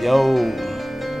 Yo,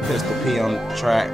Pistol P on the track.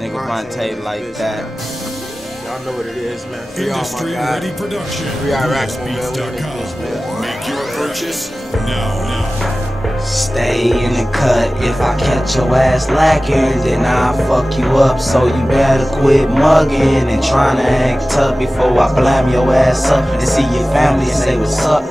Nigga Vontea like bitch, that. man. Y'all know what it is, man. Free all my Industry guys. Ready Production. Free Iraq. We in this bitch, man. Make your purchase now. now. Stay in the cut. If I catch your ass lacking, then I'll fuck you up. So you better quit mugging and trying to act tough before I blam your ass up and see your family and say what's up.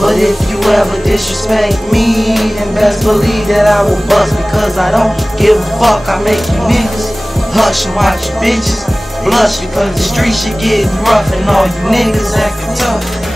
But if you ever disrespect me, then best believe that I will bust because I don't give a fuck. I make you niggas hush and watch you bitches blush because the streets shit getting rough and all you niggas acting tough.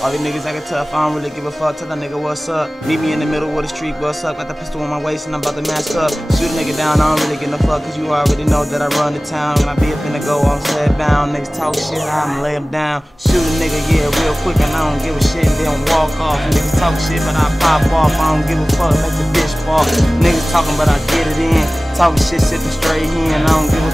All these niggas acting tough, I don't really give a fuck. Tell that nigga what's up. Meet me in the middle of the street, what's up? Got the pistol on my waist and I'm about to mask up. Shoot a nigga down, I don't really give a fuck. Cause you already know that I run the town. When I be up in the go, I'm set bound. Niggas talk shit, I'ma lay them down. Shoot a nigga, yeah, real quick, and I don't give a shit. And then walk off. Niggas talk shit, but I pop off. I don't give a fuck, let the bitch fall. Niggas talking, but I get it in. Talking shit, sipping straight in. I don't give a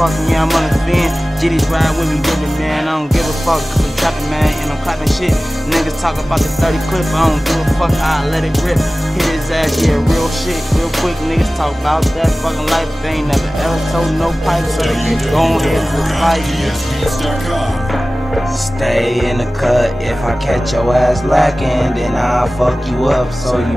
fuck, yeah, I'm on the fin. Gitties ride with me, me, man. I don't give a fuck, cause I'm trapping, man, and I'm clapping shit. Niggas talk about the 30 clip, I don't give a fuck, I let it rip. Hit his ass, yeah, real shit, real quick. Niggas talk about that fucking life, they ain't never ever told no pipe, so they can go ahead and fight. Stay in the cut. If I catch your ass lacking, then I'll fuck you up. So you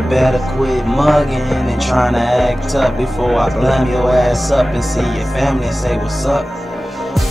better quit mugging and trying to act tough before I blam your ass up and see your family and say what's up.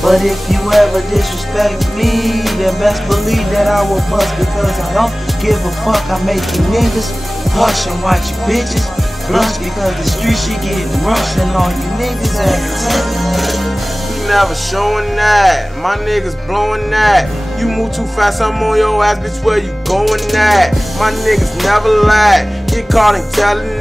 But if you ever disrespect me, then best believe that I will bust because I don't give a fuck. I make you niggas hush and watch you bitches blush because the street shit getting rushed and all you niggas acting tough. You never showing that. My niggas blowing that. You move too fast, I'm on your ass, bitch. Where you going at? My niggas never lie. Get caught and telling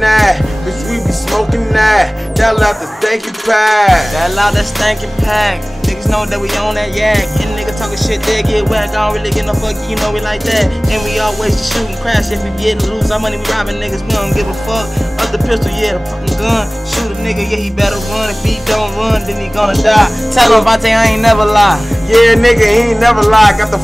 that. Bitch, we be smoking that. That left the stanky pack. That loud, that stankin' pack. Niggas know that we on that yak. And niggas talking shit, they get whack. I don't really get no fuck, you know we like that. And we always just and crash. If we getting loose, our money we robbing niggas, we don't give a fuck. Up the pistol, yeah, the fucking gun. Shoot a nigga, yeah, he better run. If he don't run, then he gonna die. Tell him Vontea, I ain't never lie. Yeah, nigga, he ain't never lie. Got the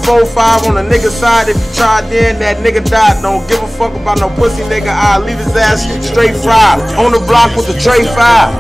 4-5 on the nigga side. If you try, then that nigga died. Don't give a fuck about no pussy nigga. I'll leave his ass straight fried. On the block with the tray five.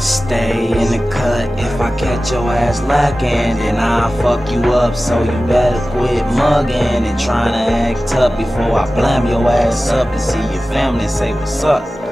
Stay in the cut. If I catch your ass lacking, then I'll fuck you up. So you better quit mugging and trying to act tough before I blam your ass up and see your family and say what's up.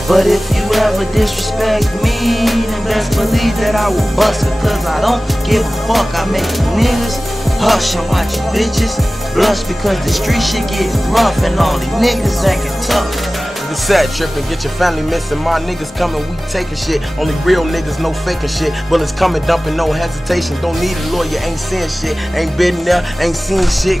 But if you ever disrespect me, then best believe that I will bust it. Cause I don't give a fuck. I make you niggas hush and watch you bitches blush because the street shit getting rough and all these niggas acting tough. The set tripping, get your family missing. My niggas coming, we taking shit. Only real niggas, no faking shit. Bullets coming, dumping, no hesitation. Don't need a lawyer, ain't saying shit. Ain't been there, ain't seen shit.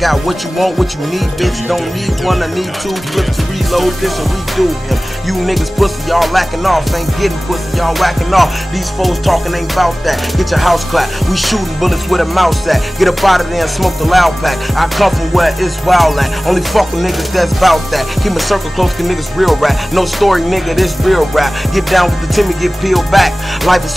Got what you want, what you need, bitch. Don't need one, I need two. Flip to reload this and redo him. You niggas pussy, y'all lacking off. Ain't getting pussy, y'all whacking off. These foes talking ain't bout that. Get your house clapped. We shooting bullets with a mouse at. Get up out of there and smoke the loud pack. I come from where it's wild at. Only fuck with niggas that's bout that. Keep my circle close, cause niggas real rap. No story, nigga, this real rap. Get down with the Timmy, get peeled back. Life is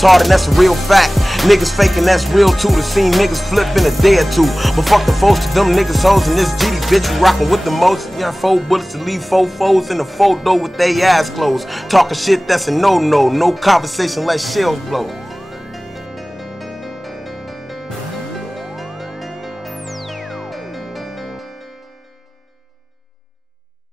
hard and that's a real fact. Niggas faking, that's real too. The scene niggas flip in a day or two. But fuck the foes to them niggas hoes and this GD bitch we rockin' with the most. You got four bullets to leave four foes in the photo with they ass closed. Talking shit that's a no no. No conversation, let shells blow.